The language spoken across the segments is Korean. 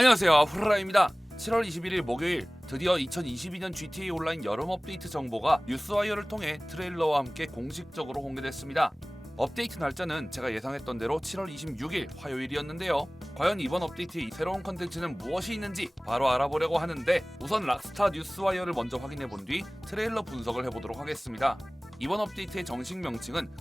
안녕하세요 후라입니다 7월 21일 목요일 드디어 2022년 GTA 온라인 여름 업데이트 정보가 뉴스와이어를 통해 트레일러와 함께 공식적으로 공개됐습니다. 업데이트 날짜는 제가 예상했던 대로 7월 26일 화요일이었는데요. 과연 이번 업데이트에 이 새로운 컨텐츠는 무엇이 있는지 바로 알아보려고 하는데 우선 락스타 뉴스와이어를 먼저 확인해 본 뒤 트레일러 분석을 해보도록 하겠습니다. 이번 업데이트의 정식 명칭은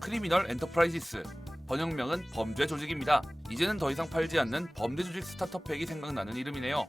크리미널 엔터프라이지스 번역명은 범죄 조직입니다. 이제는 더 이상 팔지 않는 범죄 조직 스타터팩이 생각나는 이름이네요.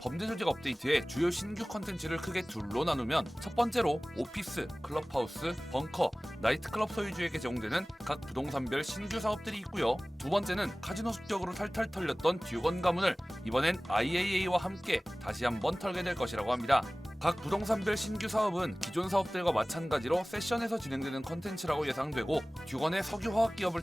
범죄 조직 업데이트의 주요 신규 컨텐츠를 크게 둘로 나누면 첫 번째로 오피스, 클럽하우스, 벙커, 나이트클럽 소유주에게 제공되는 각 부동산별 신규 사업들이 있고요. 두 번째는 카지노 습격으로 탈탈 털렸던 듀건 가문을 이번엔 IAA와 함께 다시 한번 털게 될 것이라고 합니다. 각 부동산별 신규 사업은 기존 사업들과 마찬가지로 세션에서 진행되는 컨텐츠라고 예상되고 듀건의 석유화학 기업을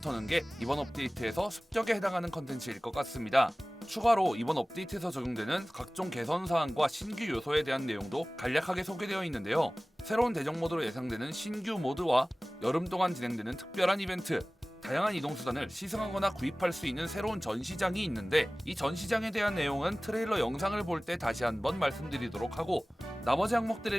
터는 게 이번 업데이트에서 습격에 해당하는 컨텐츠일 것 같습니다. 추가로 이번 업데이트에서 적용되는 각종 개선 사항과 신규 요소에 대한 내용도 간략하게 소개되어 있는데요. 새로운 대적 모드로 예상되는 신규 모드와 여름 동안 진행되는 특별한 이벤트, 다양한 이동 수단을 시승하거나 구입할 수 있는 새로운 전시장이 있는데 이 전시장에 대한 내용은 트레일러 영상을 볼 때 다시 한번 말씀드리도록 하고 나머지 항목들에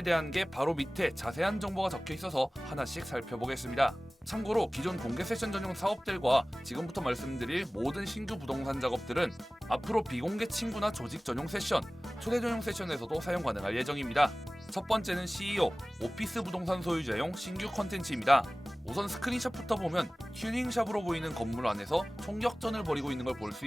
대한 게 바로 밑에 자세한 정보가 적혀 있어서 하나씩 살펴보겠습니다. 참고로 기존 공개 세션 전용 사업들과 지금부터 말씀드릴 모든 신규 부동산 작업들은 앞으로 비공개 친구나 조직 전용 세션, 초대 전용 세션에서도 사용 가능할 예정입니다. 첫 번째는 CEO, 오피스 부동산 소유자용 신규 컨텐츠입니다. 우선 스크린샷부터 보면 튜닝샵으로 보이는 건물 안에서 총격전을 벌이고 있는 걸 볼 수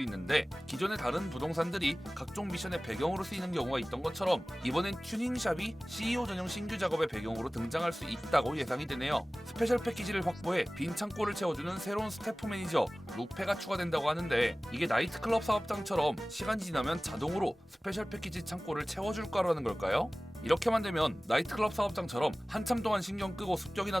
있는데 기존의 다른 부동산들이 각종 미션의 배경으로 쓰이는 경우가 있던 것처럼 이번엔 튜닝샵이 CEO 전용 신규 작업의 배경으로 등장할 수 있다고 예상이 되네요. 스페셜 패키지를 확보해 빈 창고를 채워주는 새로운 스태프 매니저 루페가 추가된다고 하는데 이게 나이트클럽 사업장처럼 시간이 지나면 자동으로 스페셜 패키지 창고를 채워줄 거라는 걸까요? 이렇게만 되면 나이트클럽 사업장처럼 한참 동안 신경 끄고 습격이나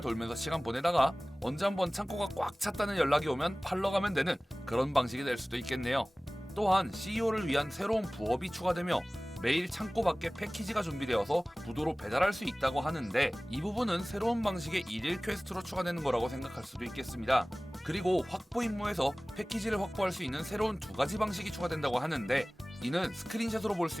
돌면서 시간 보내다가 언제 한번 창고가 꽉 찼다는 연락이 오면 팔러 가면 되는 그런 방식이 될 수도 있겠네요. 또한 CEO를 위한 새로운 부업이 추가되며 매일 창고 밖에 패키지가 준비되어서 부도로 배달할 수 있다고 하는데 이 부분은 새로운 방식의 일일 퀘스트로 추가되는 거라고 생각할 수도 있겠습니다. 그리고 확보 임무에서 패키지를 확보할 수 있는 새로운 두 가지 방식이 추가된다고 하는데 이는 스크린샷으로 볼 수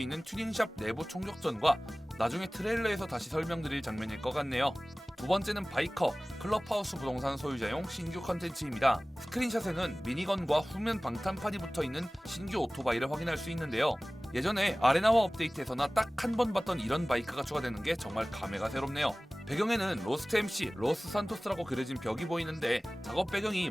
있는 튜닝샵 내부 총격전과 나중에 트레일러에서 다시 설명드릴 장면일 것 같네요. 두 번째는 바이커, 클럽하우스 부동산 소유자용 신규 컨텐츠입니다. 스크린샷에는 미니건과 후면 방탄판이 붙어 있는 신규 오토바이를 확인할 수 있는데요. 예전에 아레나와 업데이트에서나 딱 한 번 봤던 이런 바이크가 추가되는 게 정말 감회가 새롭네요. 배경에는 로스트 MC, 로스 산토스라고 그려진 벽이 보이는데 작업 배경이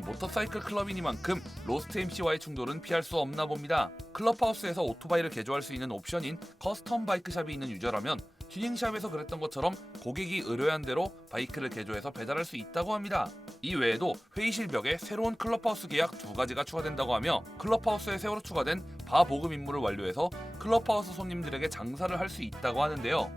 모터사이클 클럽이니만큼 로스트 MC와의 충돌은 피할 수 없나 봅니다. 클럽하우스에서 오토바이를 개조할 수 있는 옵션인 커스텀 바이크샵이 있는 유저라면 튜닝샵에서 그랬던 것처럼 고객이 의뢰한 대로 바이크를 개조해서 배달할 수 있다고 합니다. 이 외에도 회의실 벽에 새로운 클럽하우스 계약 두 가지가 추가된다고 하며 클럽하우스에 새로 추가된 바 보급 임무를 완료해서 클럽하우스 손님들에게 장사를 할 수 있다고 하는데요.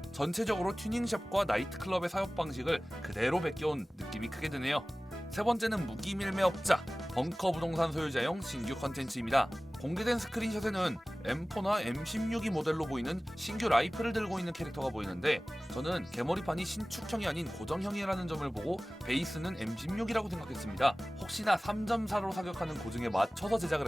전체적으로 튜닝샵과 나이트클럽의 사업 방식을 그대로 베껴온 느낌이 크게 드네요. 세 번째는 무기 밀매업자 벙커 부동산 소유자용 신규 컨텐츠입니다. 공개된 스크린샷에는 M4나 M16이 모델로 보이는 신규 라이플을 들고 있는 캐릭터가 보이는데 저는 개머리판이 신축형이 아닌 고정형이라는 점을 보고 베이스는 M16이라고 생각했습니다. 혹시나 3.4로 사격하는 고증에 맞춰서 제작을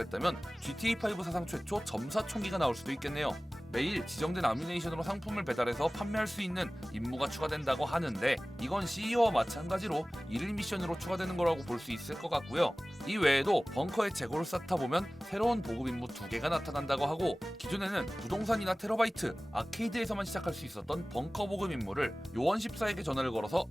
했다면 GTA5 사상 최초 점사 총기가 나올 수도 있겠네요. 매일 지정된 아미네이션으로 상품을 배달해서 판매할 수 있는 임무가 추가된다고 하는데 이건 CEO와 마찬가지로 일일 미션으로 추가되는 거라고 볼 수 있을 것 같고요. 이 외에도 벙커의 재고를 쌓다 보면 새로운 보급 임무 두 개가 나타난다고 하고 기존에는 부동산이나 테러바이트, 아케이드에서만 시작할 수 있었던 벙커 보급 임무를 요원 14에게 전화를 걸어서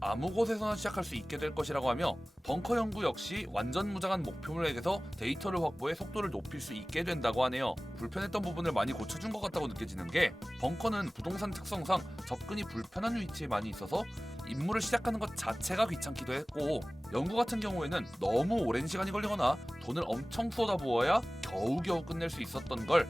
아무 곳에서나 시작할 수 있게 될 것이라고 하며 벙커 연구 역시 완전 무장한 목표물에게서 데이터를 확보해 속도를 높일 수 있게 된다고 하네요. 불편했던 부분을 많이 고쳐준 것 같다고 느 껴지는 게 벙커는 부동산 특성상 접근이 불편한 위치에 많이 있어서 임무를 시작하는 것 자체가 귀찮기도 했고 연구 같은 경우에는 너무 오랜 시간이 걸리거나 돈을 엄청 쏟아부어야 겨우겨우 끝낼 수 있었던 걸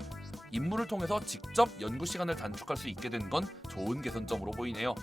임무를 통해서 직접 연구 시간을 단축할 수 있게 된 건 좋은 개선점으로 보이네요.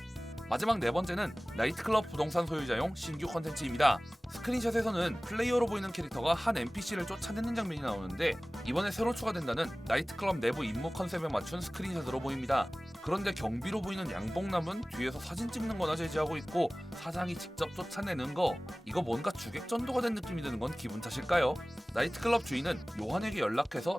마지막 네 번째는 나이트클럽 부동산 소유자용 신규 컨텐츠입니다. 스크린샷에서는 플레이어로 보이는 캐릭터가 한 NPC를 쫓아내는 장면이 나오는데 이번에 새로 추가된다는 나이트클럽 내부 임무 컨셉에 맞춘 스크린샷으로 보입니다. 그런데 경비로 보이는 양봉남은 뒤에서 사진 찍는 거나 제지하고 있고 사장이 직접 쫓아내는 거 이거 뭔가 주객전도가 된 느낌이 드는 건 기분 탓일까요? 나이트클럽 주인은 요한에게 연락해서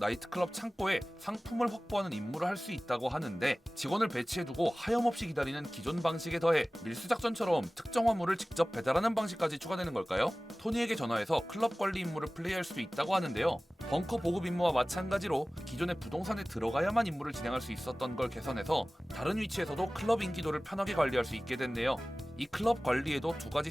나이트클럽 창고에 상품을 확보하는 임무를 할 수 있다고 하는데 직원을 배치해두고 하염없이 기다리는 기존 방식 에 더해 밀수 작전처럼 특정 화물을 직접 배달하는 방식까지 추가되는 걸까요? 토니에게 전화해서 클럽 관리 임무를 플레이할 수도 있다고 하는데요. 벙커 보급 임무와 마찬가지로 기존의 부동산에 들어가야만 임무를 진행할 수 있었던 걸 개선해서 다른 위치에서도 클럽 인기도를 편하게 관리할 수 있게 됐네요. 이 클럽 관리에도 두 가지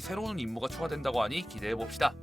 새로운 임무가 추가된다고 하니 기대해 봅시다.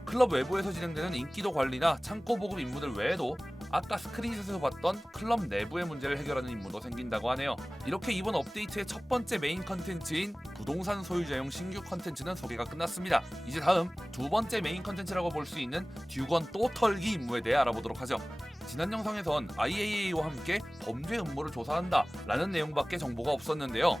클럽 외부에서 진행되는 인기도 관리나 창고 보급 임무들 외에도 아까 스크린샷에서 봤던 클럽 내부의 문제를 해결하는 임무도 생긴다고 하네요. 이렇게 이번 업데이트의 첫 번째 메인 컨텐츠인 부동산 소유자용 신규 컨텐츠는 소개가 끝났습니다. 이제 다음 두 번째 메인 컨텐츠라고 볼 수 있는 듀건 또 털기 임무에 대해 알아보도록 하죠. 지난 영상에선 IAA와 함께 범죄 음모를 조사한다 라는 내용밖에 정보가 없었는데요.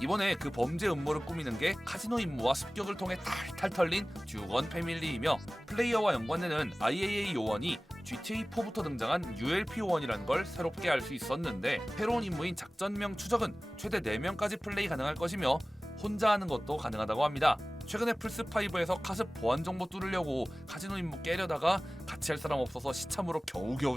이번에 그 범죄 음모를 꾸미는 게 카지노 임무와 습격을 통해 탈탈 털린 듀건 패밀리이며 플레이어와 연관되는 IAA 요원이 GTA4부터 등장한 ULP 요원이라는 걸 새롭게 알 수 있었는데 새로운 임무인 작전명 추적은 최대 4명까지 플레이 가능할 것이며 혼자 하는 것도 가능하다고 합니다. 최근에 플스5에서 카습 보안 정보 뚫으려고 카지노 임무 깨려다가 같이 할 사람 없어서 시참으로 겨우겨우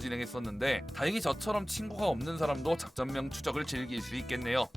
진행했었는데 다행히 저처럼 친구가 없는 사람도 작전명 추적을 즐길 수 있겠네요.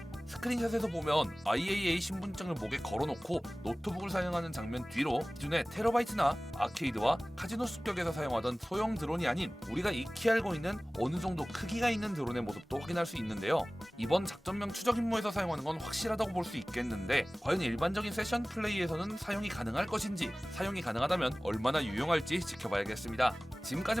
스크린샷에서 보면 IAA 신분증을 목에 걸어놓고 노트북을 사용하는 장면 뒤로 기존의 테러바이트나 아케이드와 카지노 습격에서 사용하던 소형 드론이 아닌 우리가 익히 알고 있는 어느 정도 크기가 있는 드론의 모습도 확인할 수 있는데요. 이번 작전명 추적 임무에서 사용하는 건 확실하다고 볼 수 있겠는데 과연 일반적인 세션 플레이에서는 사용이 가능할 것인지 사용이 가능하다면 얼마나 유용할지 지켜봐야겠습니다. 지금까지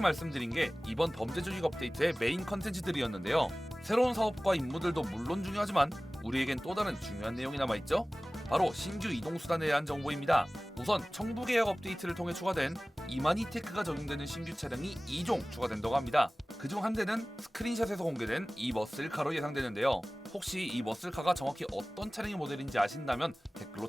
말씀드린 게 이번 범죄 조직 업데이트의 메인 컨텐츠들이었는데요. 새로운 사업과 임무들도 물론 중요하지만 우리에겐 또 다른 중요한 내용이 남아있죠? 바로 신규 이동 수단에 대한 정보입니다. 우선 청부 계약 업데이트를 통해 추가된 이마니 테크가 적용되는 신규 차량이 2종 추가된다고 합니다. 그중 한 대는 스크린샷에서 공개된 이 머슬카로 예상되는데요. 혹시 이 머슬카가 정확히 어떤 차량의 모델인지 아신다면 댓글로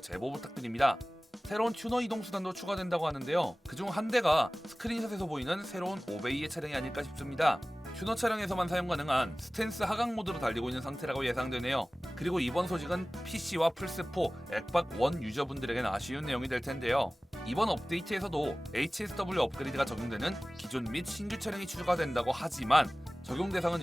제보 부탁드립니다. 새로운 튜너 이동 수단도 추가된다고 하는데요. 그중 한 대가 스크린샷에서 보이는 새로운 오베이의 차량이 아닐까 싶습니다. 튜너 차량에서만 사용 가능한 스탠스 하강 모드로 달리고 있는 상태라고 예상되네요. 그리고 이번 소식은 PC와 플스4, 엑박 1 유저분들에겐 아쉬운 내용이 될 텐데요. 이번 업데이트에서도 HSW 업그레이드가 적용되는 기존 및 신규 차량이 추가된다고 하지만 적용 대상은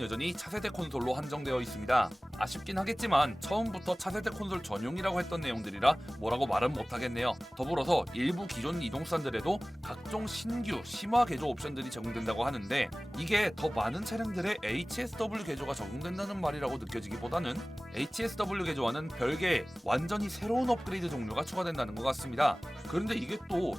여전히 차세대 콘솔로 한정되어 있습니다. 아쉽긴 하겠지만 처음부터 차세대 콘솔 전용이라고 했던 내용들이라 뭐라고 말은 못하겠네요. 더불어서 일부 기존 이동수단들에도 각종 신규 심화 개조 옵션들이 적용된다고 하는데 이게 더 많은 차량들의 HSW 개조가 적용된다는 말이라고 느껴지기보다는 HSW 개조와는 별개의 완전히 새로운 업그레이드 종류가 추가된다는 것 같습니다. 그런데 이게 또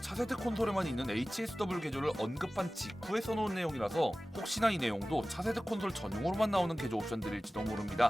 차세대 콘솔에만 있는 HSW 개조를 언급한 직후에 써놓은 내용이라서 혹시나 이 내용도 차세대 콘솔 전용으로만 나오는 개조 옵션들일지도 모릅니다.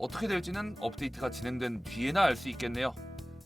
어떻게 될지는 업데이트가 진행된 뒤에나 알 수 있겠네요.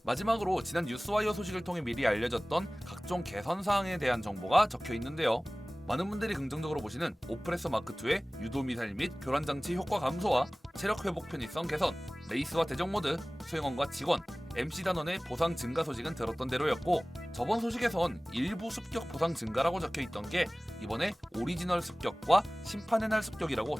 마지막으로 지난 뉴스와이어 소식을 통해 미리 알려졌던 각종 개선 사항에 대한 정보가 적혀 있는데요. 많은 분들이 긍정적으로 보시는 오프레서 마크2의 유도 미사일 및 교란 장치 효과 감소와 체력 회복 편의성 개선, 레이스와 대적 모드, 수행원과 직원, MC 단원의 보상 증가 소식은 들었던 대로였고 저번 소식에선 일부 습격 보상 증가라고 적혀 있던 게 이번에 오리지널 습격과 심판의 날 습격이라고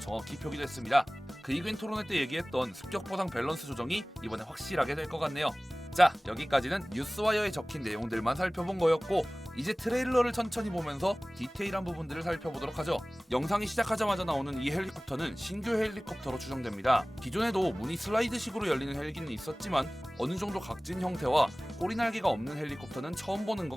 정확히 표기됐습니다. 그 이벤트 토론회 때 얘기했던 습격 보상 밸런스 조정이 이번에 확실하게 될 것 같네요. 자 여기까지는 뉴스와이어에 적힌 내용들만 살펴본 거였고 이제 트레일러를 천천히 보면서 디테일한 부분들을 살펴보도록 하죠. 영상이 시작하자마자 나오는 이 헬리콥터는 신규 헬리콥터로 추정됩니다. 기존에도 문이 슬라이드식으로 열리는 헬기는 있었지만 어느 정도 각진 형태와 꼬리 날개가 없는 헬리콥터는 처음 보는 것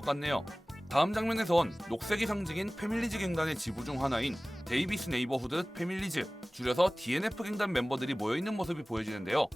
같네요. 다음 장면에선 녹색이 상징인 패밀리즈 갱단의 지부 중 하나인 데이비스 네이버후드 패밀리즈 줄여서 DNF 갱단 멤버들이 모여있는 모습이 보여지는데요.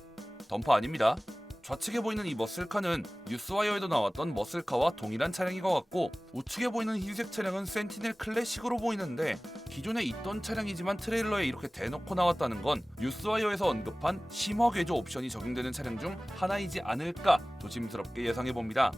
덤퍼 아닙니다. 좌측에 보이는 이 머슬카는 뉴스와이어에도 나왔던 머슬카와 동일한 차량인 것 같고 우측에 보이는 흰색 차량은 센티넬 클래식으로 보이는데 기존에 있던 차량이지만 트레일러에 이렇게 대놓고 나왔다는 건 뉴스와이어에서 언급한 심화 개조 옵션이 적용되는 차량 중 하나이지 않을까 조심스럽게 예상해 봅니다.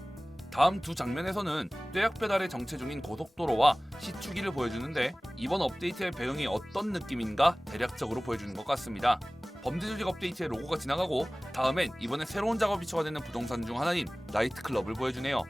다음 두 장면에서는 떼약 배달의 정체 중인 고속도로와 시추기를 보여주는데 이번 업데이트의 배경이 어떤 느낌인가 대략적으로 보여주는 것 같습니다. 범죄 조직 업데이트의 로고가 지나가고 다음엔 이번에 새로운 작업이 추가되는 부동산 중 하나인 나이트클럽을 보여주네요.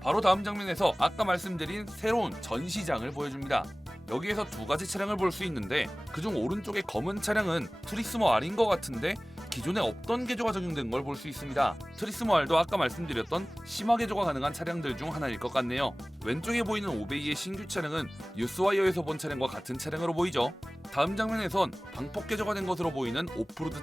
바로 다음 장면에서 아까 말씀드린 새로운 전시장을 보여줍니다. 여기에서 두 가지 차량을 볼 수 있는데 그중 오른쪽의 검은 차량은 트리스모 R인 것 같은데 기존에 없던 개조가 적용된 걸 볼 수 있습니다. 트리스모 R도 아까 말씀드렸던 심화 개조가 가능한 차량들 중 하나일 것 같네요. 왼쪽에 보이는 오베이의 신규 차량은 뉴스와이어에서 본 차량과 같은 차량으로 보이죠. 다음 장면에선 방폭 개조가 된 것으로 보이는 오프로드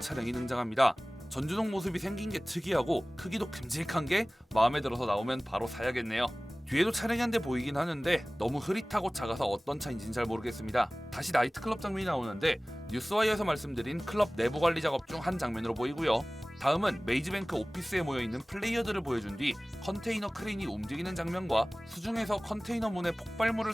차량이 등장합니다. 전주동 모습이 생긴 게 특이하고 크기도 큼직한 게 마음에 들어서 나오면 바로 사야겠네요. 뒤에도 차량이 한 대 보이긴 하는데 너무 흐릿하고 작아서 어떤 차인지는 잘 모르겠습니다. 다시 나이트클럽 장면이 나오는데 뉴스와이어에서 말씀드린 클럽 내부 관리 작업 중 한 장면으로 보이고요. 다음은 메이즈뱅크 오피스에 모여 있는 플레이어들을 보여준 뒤 컨테이너 크레인이 움직이는 장면과 수중에서 컨테이너 문에 폭발물을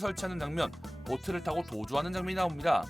설치하는 장면, 보트를 타고 도주하는 장면이 나옵니다.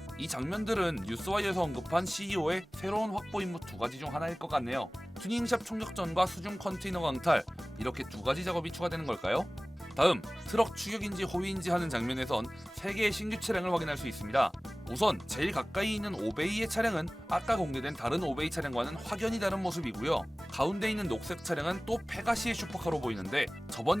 이 장면들은 뉴스와이어에서 언급한 CEO의 새로운 확보 임무 두 가지 중 하나일 것 같네요. 튜닝샵 총격전과 수중 컨테이너 강탈 이렇게 두 가지 작업이 추가되는 걸까요? 다음 트럭 추격인지 호위인지 하는 장면에선 세 개의 신규 차량을 확인할 수 있습니다. 우선 제일 가까이 있는 오베이의 차량은 아까 공개된 다른 오베이 차량과는 확연히 다른 모습이고요. 가운데 있는 녹색 차량은 또 페가시의 슈퍼카로 보이는데 저번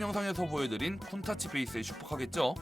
영상에서 보여드린 쿤타치 베이스의 슈퍼카겠죠?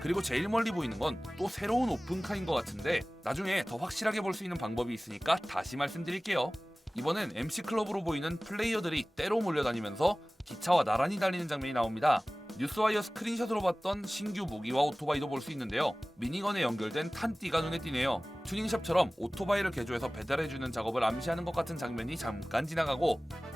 그리고 제일 멀리 보이는 건 또 새로운 오픈카인 것 같은데 나중에 더 확실하게 볼 수 있는 방법이 있으니까 다시 말씀드릴게요. 이번엔 MC 클럽으로 보이는 플레이어들이 때로 몰려다니면서 기차와 나란히 달리는 장면이 나옵니다. 뉴스와이어 스크린샷으로 봤던 신규 무기와 오토바이도 볼 수 있는데요. 미니건에 연결된 탄띠가 눈에 띄네요. 튜닝샵처럼 오토바이를 개조해서 배달해주는 작업을 암시하는 것 같은 장면이 잠깐 지나가고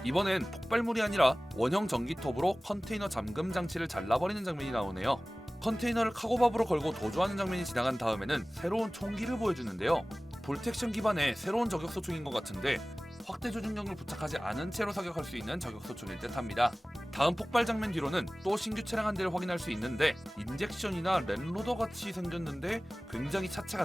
이번엔 폭발물이 아니라 원형 전기톱으로 컨테이너 잠금 장치를 잘라버리는 장면이 나오네요. 컨테이너를 카고밥으로 걸고 도주하는 장면이 지나간 다음에는 새로운 총기를 보여주는데요. 볼텍션 기반의 새로운 저격소총인 것 같은데 확대 조준경을 부착하지 않은 채로 사격할 수 있는 저격소총일 듯합니다. 다음 폭발 장면 뒤로는 또 신규 차량 한 대를 확인할 수 있는데 인젝션이나 랜로더 같이 생겼는데 굉장히 차체가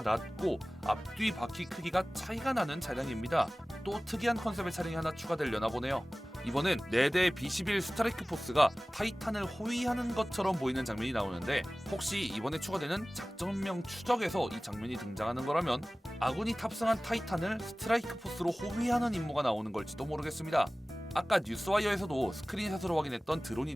낮고 앞뒤 바퀴 크기가 차이가 나는 차량입니다. 또 특이한 컨셉의 차량이 하나 추가되려나 보네요. 이번엔 4대의 B11 스트라이크 포스가 타이탄을 호위하는 것처럼 보이는 장면이 나오는데 혹시 이번에 추가되는 작전명 추적에서 이 장면이 등장하는 거라면 아군이 탑승한 타이탄을 스트라이크 포스로 호위하는 임무가 나오는 걸지도 모르겠습니다. 아까 뉴스와이어에서도 스크린샷으로 확인했던 드론이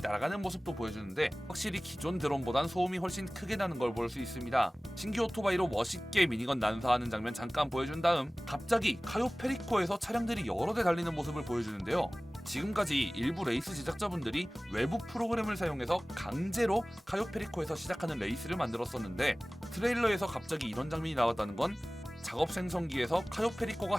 날아가는 모습도 보여주는데 확실히 기존 드론보단 소음이 훨씬 크게 나는 걸 볼 수 있습니다. 신규 오토바이로 멋있게 미니건 난사하는 장면 잠깐 보여준 다음 갑자기 카요 페리코에서 차량들이 여러 대 달리는 모습을 보여주는데요. 지금까지 일부 레이스 제작자분들이 외부 프로그램을 사용해서 강제로 카요 페리코에서 시작하는 레이스를 만들었었는데 트레일러에서 갑자기 이런 장면이 나왔다는 건 작업 생성기에서 카요 페리코가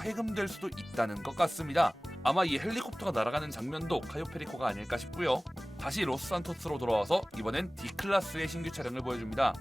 해금될 수도 있다는 것 같습니다. 아마 이 헬리콥터가 날아가는 장면도 카요 페리코가 아닐까 싶고요. 다시 로스산토스로 돌아와서 이번엔 D 클래스의 신규 차량을 보여줍니다.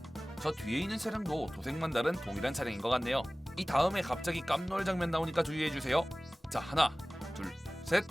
저 뒤에 있는 차량도 도색만 다른 동일한 차량인 것 같네요. 이 다음에 갑자기 깜놀 장면 나오니까 주의해 주세요. 자 하나, 둘, 셋.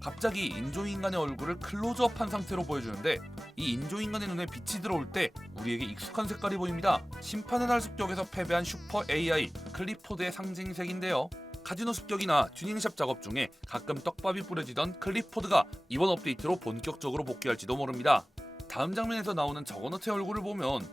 갑자기 인조인간의 얼굴을 클로즈업한 상태로 보여주는데 이 인조인간의 눈에 빛이 들어올 때 우리에게 익숙한 색깔이 보입니다. 심판의 날 습격에서 패배한 슈퍼 AI 클리포드의 상징색인데요. 카지노 습격이나 튜닝샵 작업 중에 가끔 떡밥이 뿌려지던 클리포드가 이번 업데이트로 본격적으로 복귀할지도 모릅니다. 다음 장면에서 나오는 저거너트의 얼굴을 보면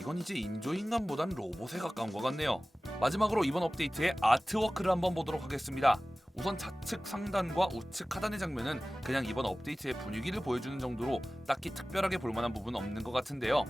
이건 이제 인조인간보단 로봇에 가까운 것 같네요. 마지막으로 이번 업데이트의 아트워크를 한번 보도록 하겠습니다. 우선 좌측 상단과 우측 하단의 장면은 그냥 이번 업데이트의 분위기를 보여주는 정도로 딱히 특별하게 볼만한 부분은 없는 것 같은데요.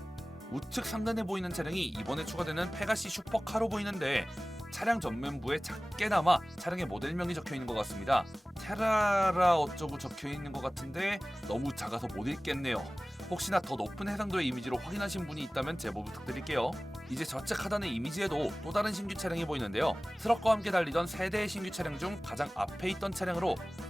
우측 상단에 보이는 차량이 이번에 추가되는 페가시 슈퍼카로 보이는데 차량 전면부에 작게나마 차량의 모델명이 적혀 있는 것 같습니다. 테라라 어쩌고 적혀 있는 것 같은데 너무 작아서 못 읽겠네요. 혹시나 더 높은 해상도의 이미지로 확인하신 분이 있다면 제보 부탁드릴게요. 이제 좌측 하단의 이미지에도 또 다른 신규 차량이 보이는데요. 트럭과 함께 달리던 세 대의 신규 차량 중 가장 앞에 있던 차량으로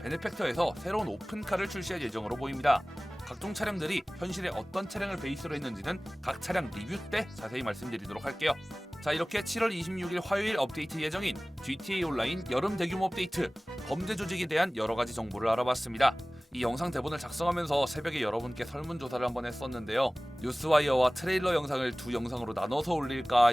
베네팩터에서 새로운 오픈카를 출시할 예정으로 보입니다. 각종 차량들이 현실에 어떤 차량을 베이스로 했는지는 각 차량 리뷰 때 자세히 말씀드리도록 할게요. 자 이렇게 7월 26일 화요일 업데이트 예정인 GTA 온라인 여름 대규모 업데이트 범죄 조직에 대한 여러 가지 정보를 알아봤습니다. 이 영상 대본을 작성하면서 새벽에 여러분께 설문조사를 한번 했었는데요. 뉴스와이어와 트레일러 영상을 두 영상으로 나눠서 올릴까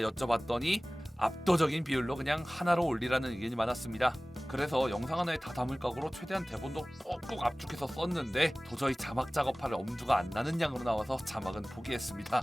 여쭤봤더니 압도적인 비율로 그냥 하나로 올리라는 의견이 많았습니다. 그래서 영상 하나에 다 담을 각오로 최대한 대본도 꼭꼭 압축해서 썼는데 도저히 자막 작업할 엄두가 안 나는 양으로 나와서 자막은 포기했습니다.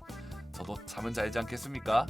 저도 잠은 잘지 않겠습니까?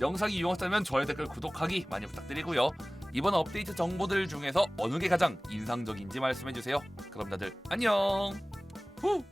영상이 유용하다면 좋아요 댓글 구독하기 많이 부탁드리고요. 이번 업데이트 정보들 중에서 어느 게 가장 인상적인지 말씀해 주세요. 그럼 다들 안녕. 후.